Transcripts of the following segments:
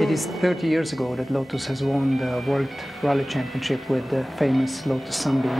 is 30 years ago that Lotus has won the World Rally Championship with the famous Lotus Sunbeam.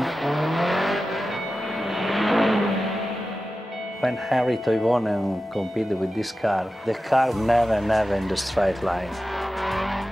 When Harry Toivonen competed with this car, the car never, never in the straight line.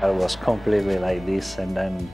I was completely like this and then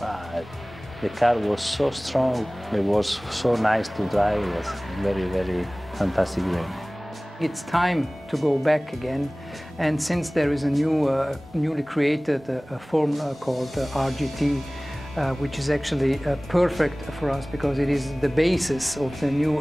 uh, the car was so strong, it was so nice to drive, it was very, very fantastic game. It's time to go back again, and since there is a new, uh, newly created uh, formula called uh, RGT, uh, which is actually uh, perfect for us because it is the basis of the new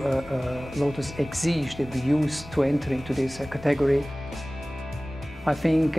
Lotus Exige that we use to enter into this category. I think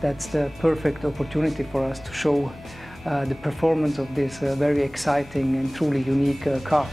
that's the perfect opportunity for us to show the performance of this very exciting and truly unique car.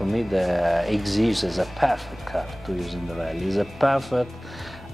For me, the Exige is a perfect car to use in the rally. It's a perfect,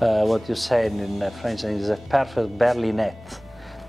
uh, what you say in uh, French, is a perfect berlinette.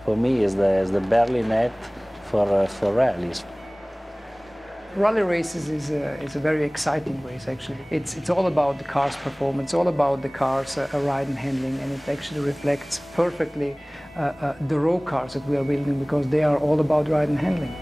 For me, is the, is the berlinette for, uh, for rallies. Rally races is a, is a very exciting race actually. It's, it's all about the car's performance, all about the car's uh, ride and handling and it actually reflects perfectly uh, uh, the road cars that we are building because they are all about ride and handling.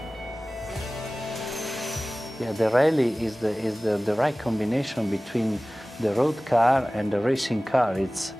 Yeah, the rally is the, is the, the right combination between the road car and the racing car. It's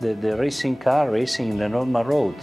the, the racing car racing in the normal road.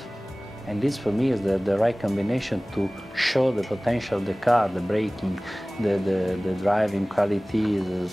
And this for me is the, the right combination to show the potential of the car, the braking, the, the, the driving quality, the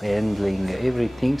handling, everything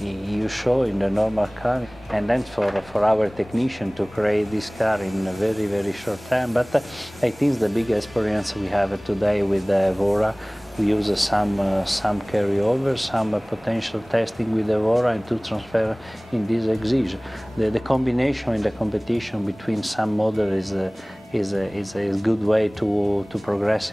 you show in the normal car. And then for, for our technician to create this car in a very, very short time. But uh, I think the big experience we have today with the Evora we use some uh, some carryover, some uh, potential testing with Evora and to transfer in this Exige. The, the combination in the competition between some models is a, is a, is a good way to, to progress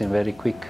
in very quick.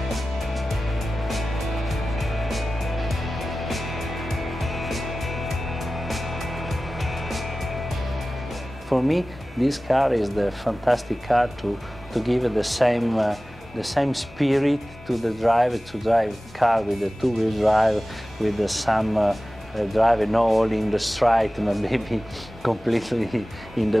For me, this car is the fantastic car to, to give the same, uh, the same spirit to the driver, to drive car with the two-wheel drive, with the some uh, uh, driving not only in the straight, but maybe completely in the,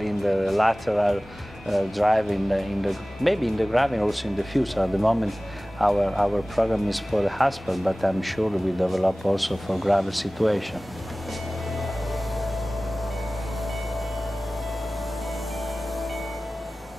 in the lateral uh, drive, in the, in the, maybe in the gravel also in the future. At the moment, our, our program is for the asphalt, but I'm sure we develop also for gravel situation.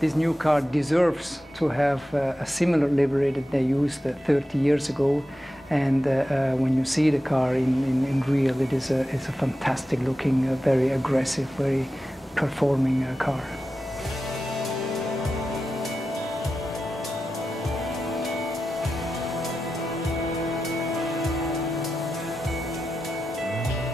This new car deserves to have uh, a similar livery that they used uh, 30 years ago. And uh, uh, when you see the car in, in, in, real, it is a, it's a fantastic looking, very aggressive, very performing car.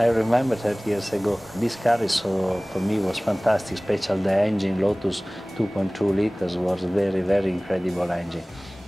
I remember 30 years ago, this car is so, for me was fantastic, especially the engine, Lotus 2.2 liters was very, very incredible engine.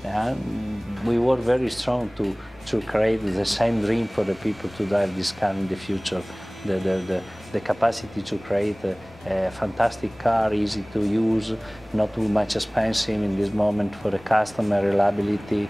And we were very strong to, to create the same dream for the people to drive this car in the future. The, the, the, the capacity to create a, a, fantastic car, easy to use, not too much expensive in this moment for the customer, reliability,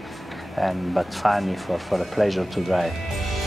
and, but funny for, for a pleasure to drive.